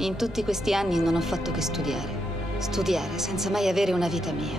in tutti questi anni non ho fatto che studiare. Studiare senza mai avere una vita mia.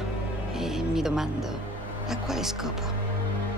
E mi domando, a quale scopo?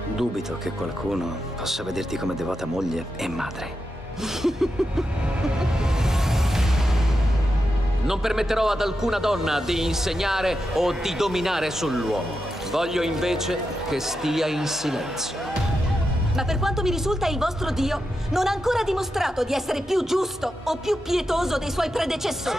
Dubito che qualcuno possa vederti come devota moglie e madre. Non permetterò ad alcuna donna di insegnare o di dominare sull'uomo. Voglio invece che stia in silenzio. Ma per quanto mi risulta il vostro Dio non ha ancora dimostrato di essere più giusto o più pietoso dei suoi predecessori.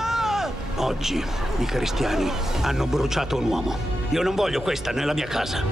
Oggi i cristiani hanno bruciato un uomo. Io non voglio questa nella mia casa.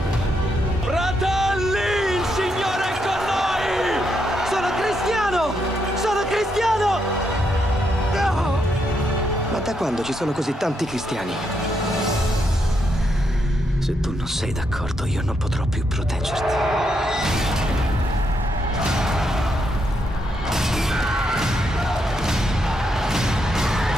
Fratelli, il Signore è con noi! Sono cristiano! Sono cristiano! No! Ma da quando ci sono così tanti cristiani? Se tu non sei d'accordo, io non potrò più proteggerti.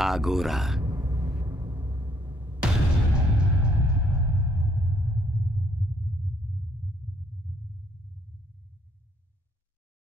Agora.